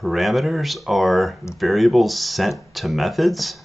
Parameters are variables sent to methods.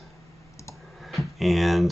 And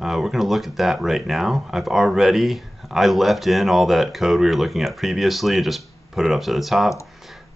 uh, we're going to look at that right now. I've already, I left in all that code we were looking at previously and just put it up to the top.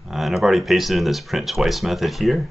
Uh, and I've already pasted in this print twice method here.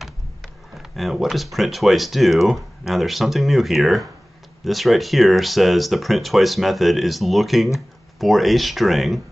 And what does print twice do? Now there's something new here. This right here says the print twice method is looking for a string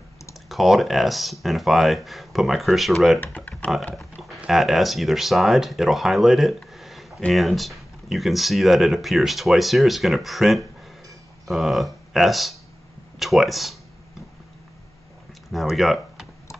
called s. And if I put my cursor right uh, at s either side, it'll highlight it. And you can see that it appears twice here. It's going to print uh, s twice. Now we got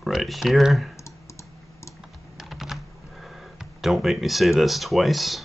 right here. Don't make me say this twice.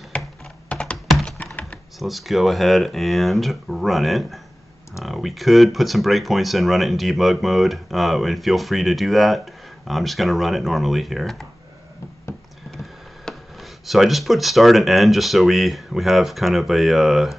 So let's go ahead and run it. Uh, we could put some breakpoints and run it in debug mode, uh, and feel free to do that. I'm just going to run it normally here. So I just put start and end just so we, we have kind of a, uh,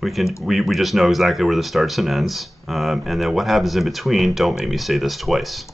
we can we, we just know exactly where the starts and ends. Um, and then what happens in between, don't make me say this twice.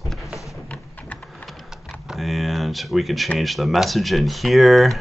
And we can change the message in here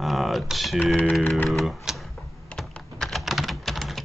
uh, to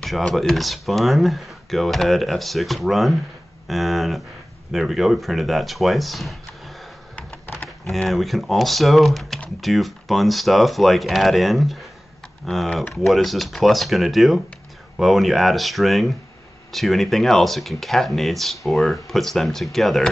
Java is fun. Go ahead, F6 run. And there we go, we printed that twice. And we can also do fun stuff like add in. Uh, what is this plus going to do? Well, when you add a string to anything else, it concatenates or puts them together.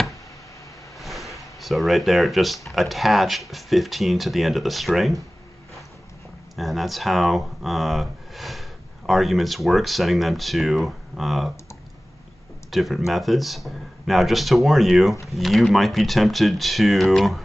So right there, just attached 15 to the end of the string. And that's how uh, arguments work, setting them to uh, different methods. Now, just to warn you, you might be tempted to,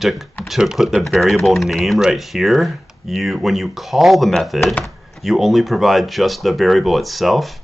to, to put the variable name right here. You, when you call the method, you only provide just the variable itself.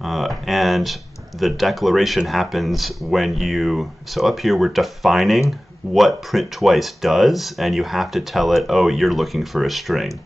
Uh, and the declaration happens when you, so up here we're defining what print twice does, and you have to tell it, oh, you're looking for a string.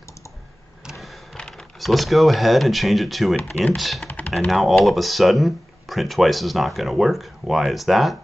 So let's go ahead and change it to an int. And now all of a sudden, print twice is not going to work. Why is that?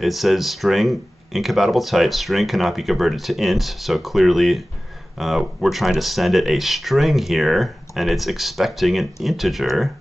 It says string incompatible type, string cannot be converted to int. So clearly uh, we're trying to send it a string here and it's expecting an integer.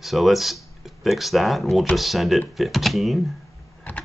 So let's fix that. We'll just send it 15.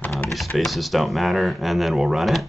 Uh, these spaces don't matter and then we'll run it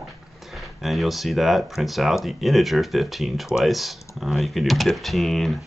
and you'll see that prints out the integer 15 twice. Uh, you can do 15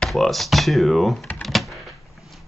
plus 2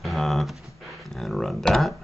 uh, and run that.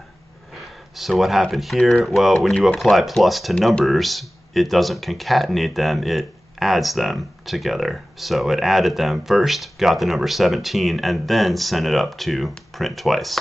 So what happened here? Well, when you apply plus to numbers, it doesn't concatenate them, it adds them together. So it added them first, got the number 17, and then sent it up to print twice.